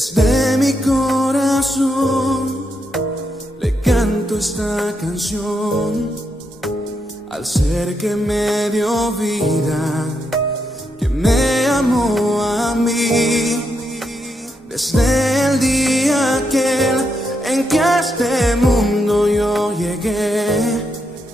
Desde mi corazón le canto esta canción al ser que me dio vida, que me amó a mí. Desde el día aquel en que a este mundo yo llegué,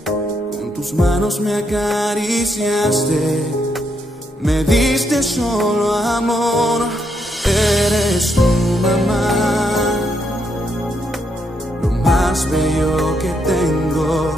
con tus manos me acariciaste, me diste solo amor más bello que tengo,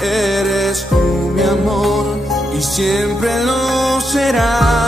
eres tú mi amor y siempre lo serás.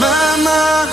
Mamá,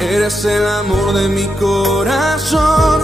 eres el amor de mi corazón,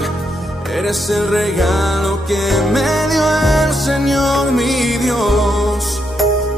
eres el regalo que me dio el Señor mi Dios.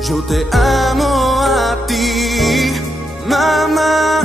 Yo te amo a ti mamá,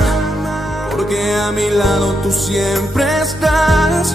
porque a mi lado tú siempre estás.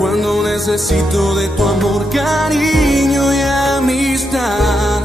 Cuando necesito de tu amor, cariño y amistad,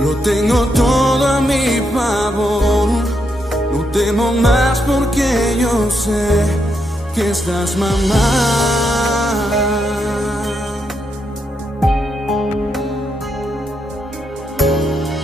lo tengo todo a mi favor. No temo más porque yo sé que estás mamá.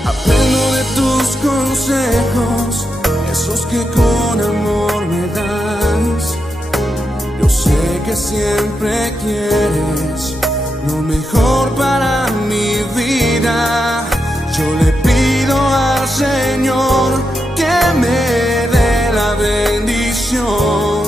Aprendo de tus consejos esos que con amor que siempre quieres lo mejor para mi vida. Yo le pido al Señor que me dé la bendición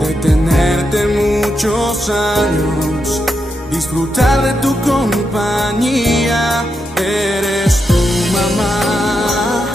de tenerte muchos años, disfrutar de tu compañía. Eres tu mamá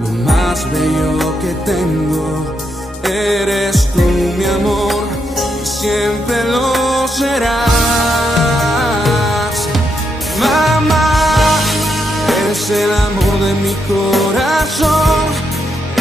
lo más bello que tengo. Eres tú mi amor y siempre lo serás. Mamá, eres el amor de mi corazón.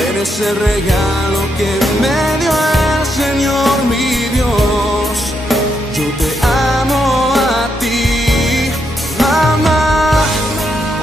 Eres el regalo que me dio el Señor mi Dios. Yo te amo a ti, mamá,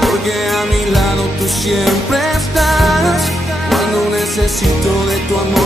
porque a mi lado tú siempre estás. Cuando necesito de tu amor,